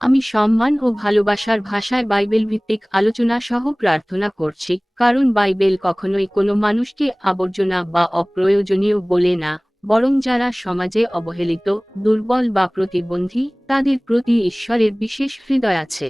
আমি সম্মান ও ভালোবাসার ভাষায় বাইবেল ভিত্তিক আলোচনা সহ প্রার্থনা করছি, কারণ বাইবেল কখনোই কোনো মানুষকে আবর্জনা বা অপ্রয়োজনীয় বলে না, বরং যারা সমাজে অবহেলিত, দুর্বল বা প্রতিবন্ধী, তাদের প্রতি ঈশ্বরের বিশেষ হৃদয় আছে।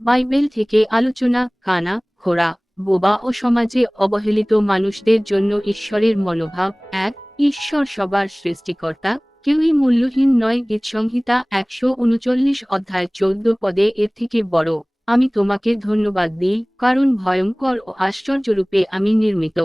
বাইবেল থেকে আলোচনা, কানা খোরা বোবা ও সমাজে অবহেলিত মানুষদের জন্য ঈশ্বরের মনোভাব এক, ঈশ্বর সবার সৃষ্টিকর্তা কেউই মূল্যহীন নয় গীত সংহিতা একশো উনচল্লিশ অধ্যায় চৌদ্দ পদে এর থেকে বড়। আমি তোমাকে ধন্যবাদ দিই, কারণ ভয়ঙ্কর ও আশ্চর্যরূপে আমি নির্মিত।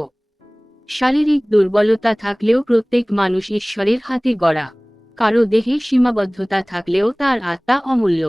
শারীরিক দুর্বলতা থাকলেও প্রত্যেক মানুষ ঈশ্বরের হাতে গড়া। কারও দেহে সীমাবদ্ধতা থাকলেও তার আত্মা অমূল্য।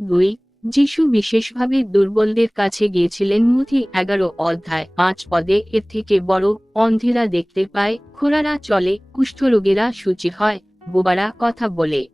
দুই, যিশু বিশেষভাবে দুর্বলদের কাছে গিয়েছিলেন মুথি এগারো অধ্যায় পাঁচ পদে এর থেকে বড়। অন্ধেরা দেখতে পায়, খোরারা চলে, কুষ্ঠরোগীরা সূচি হয় বোবারা কথা বলে।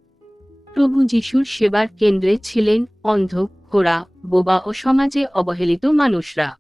প্রভু যিশুর সেবার কেন্দ্রে ছিলেন অন্ধ খোরা বোবা ও সমাজে অবহেলিত মানুষরা।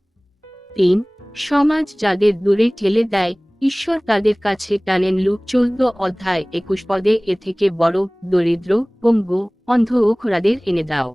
তিন, সমাজ যাদের দূরে ঠেলে দেয়, ঈশ্বর তাদের কাছে টানেন লুক চৌদ্দ অধ্যায় একুশ পদে এ থেকে বড়, দরিদ্র, পঙ্গু, অন্ধ ও খোরাদের এনে দাও।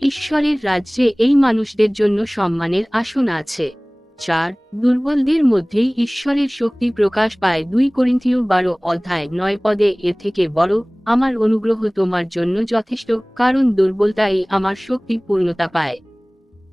ঈশ্বরের রাজ্যে এই মানুষদের জন্য সম্মানের আসন আছে। চার, দুর্বলদের মধ্যেই ঈশ্বরের শক্তি প্রকাশ পায় দুই করিন্থীয় বারো অধ্যায় নয় পদে এর থেকে বড় আমার অনুগ্রহ তোমার জন্য যথেষ্ট, কারণ দুর্বলতাই আমার শক্তি পূর্ণতা পায়।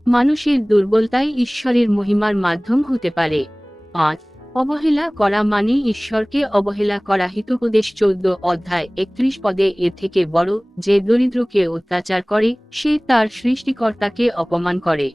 মানুষের দুর্বলতাই ঈশ্বরের মহিমার মাধ্যম হতে পারে। পাঁচ, অবহেলা করা মানে ঈশ্বরকে অবহেলা করা হিতোপদেশ চৌদ্দ অধ্যায় একত্রিশ পদে এর থেকে বড় যে দরিদ্রকে অত্যাচার করে, সে তার সৃষ্টিকর্তাকে অপমান করে।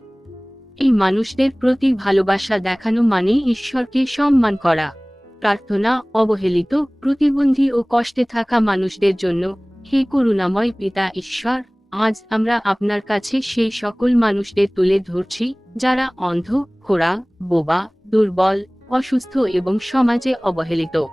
এই মানুষদের প্রতি ভালোবাসা দেখানো মানে ঈশ্বরকে সম্মান করা। প্রার্থনা, অবহেলিত, প্রতিবন্ধী ও কষ্টে থাকা মানুষদের জন্য হে করুণাময় পিতা ঈশ্বর, আজ আমরা আপনার কাছে সেই সকল মানুষদের তুলে ধরছি, যারা অন্ধ, খোড়া, বোবা, দুর্বল, অসুস্থ এবং সমাজে অবহেলিত।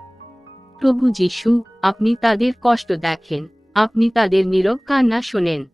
প্রভু যিশু, আপনি তাদের কষ্ট দেখেন, আপনি তাদের নীরব কান্না শোনেন।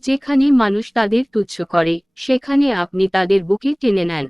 যেখানে মানুষ তাদের তুচ্ছ করে, সেখানে আপনি তাদের বুকে টেনে নেন।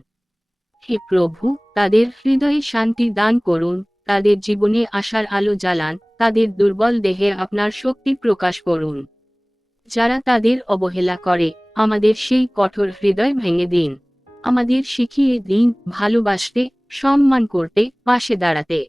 হে প্রভু, তাদের হৃদয়ে শান্তি দান করুন, তাদের জীবনে আশার আলো জ্বালান, তাদের দুর্বল দেহে আপনার শক্তি প্রকাশ করুন। যারা তাদের অবহেলা করে, আমাদের সেই কঠোর হৃদয় ভেঙে দিন। আমাদের শিখিয়ে দিন, ভালোবাসতে, সম্মান করতে, পাশে দাঁড়াতে।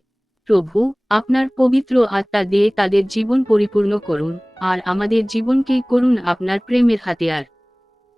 প্রভু, আপনার পবিত্র আত্মা দিয়ে তাদের জীবন পরিপূর্ণ করুন, আর আমাদের জীবনকে করুন আপনার প্রেমের হাতিয়ার।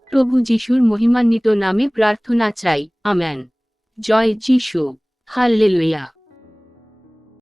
প্রভু যিশুর মহিমান্বিত নামে প্রার্থনা চাই আম্যান জয় যিশু। হাল্লেলুয়া।